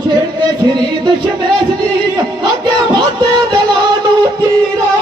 ਛੇੜ ਕੇ ਸ਼੍ਰੀ ਦਸ਼ਮੇਸ਼ ਜੀ, ਅੱਗੇ ਵਾਦੇ ਦਿਲਾਂ ਨੂੰ ਚੀਰਾ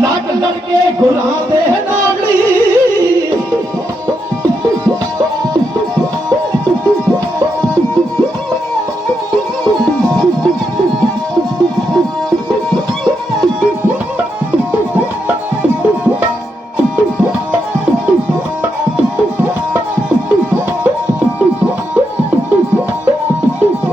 ਲੱਗ ਲੜਕੇ ਗੁਰਾਂ ਦੇ ਨਾਗਲੀ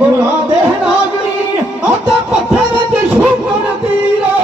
ਲੜਕੇ ਦੇ ਨਾਗਰੀ ਅੱਧੇ ਪੱਥਰ ਵਿੱਚ ਸ਼ੁਕਰ ਤੀਰਾ।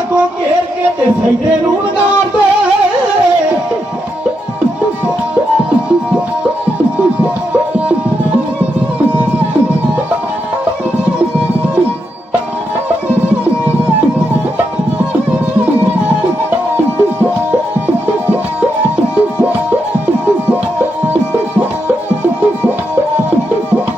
ਅੱਗੋਂ ਘੇਰ ਕੇ ਤੇ ਸੈਦੇ ਨੂੰ ਲਗਾੜਦੇ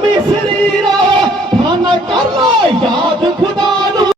আমি শ্রীরা